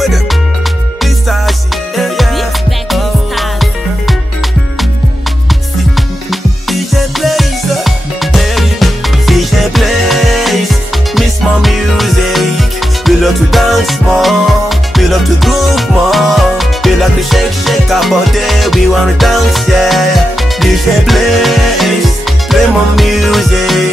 with it.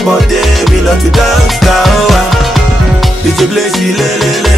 Our body, we love to dance now. ah. DJ Blaze, le le le,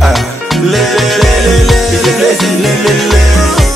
ah, le le le le le. DJ Blaze, le le le,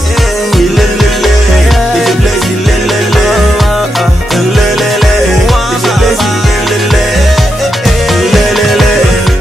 eh, le le le. DJ Blaze, le le le, ah, ah, le le le. Le le le, eh, le le le.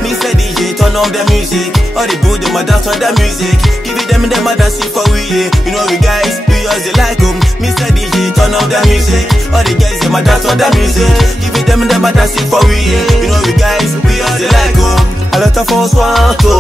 Me DJ turn on the music, all the good them a dance on the music. Give it them them a dance for we, yeah. You know we guys, we they like 'em. Me say DJ turn on the music, all the guys them a dance on the music. Give it them them a dance for we. You know we guys, we always they like 'em. A lot of us want to,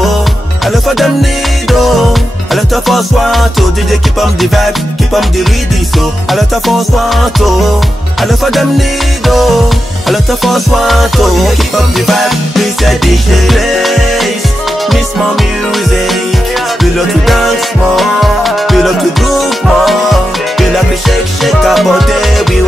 a lot of them need oh. A lot of us want to, DJ keep 'em the vibe, keep 'em the reading so. A lot of us want to, a lot of them need oh. A lot of us want to, keep 'em the vibe. Say DJ plays, miss my music.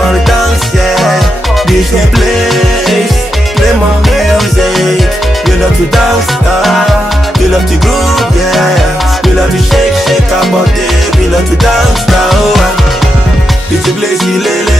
We wanna dance, yeah. DJ plays, play my music. We love to dance, ah. We love to groove, yeah. We love to shake, shake our body. We love to dance now. ah. DJ Blaze, le le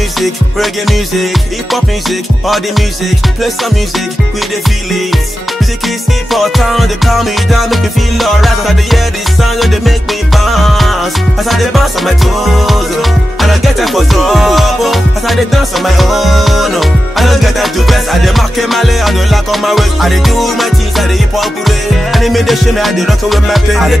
music, reggae music, hip hop music, all the music. Play some music, we dey feel it. Music is important, they calm me down, make me feel alright. As I hear this song, they make me bounce. As I dey bounce on my toes, oh, I don't get time for trouble. As I dey dance on my own, oh, I don't get time to rest. I dey mark my leg, I don't lack on my waist. I dey do my things, I dey hip hop parade. And it make they shame me, I dey rock with my pain. I dey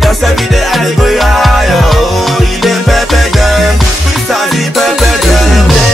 dance every day, I dey go higher. Oh, it dey pepper them, we start the pepper them.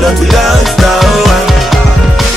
Love to dance now.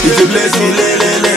DJ bless you, le le le,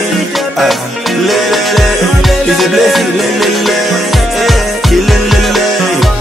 ah, le le le. DJ bless you, le le le, eh, le le le.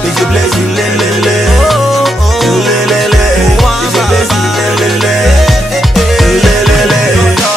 DJ bless you, le le le, le le le. DJ bless you, le le le, le le le.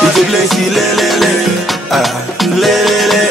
DJ bless you, le le le, ah, le le le.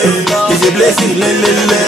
DJ bless you, le le le,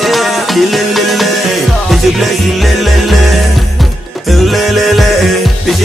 eh, le le le. DJ bless you, le le le,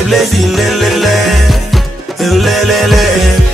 blessing, le le le.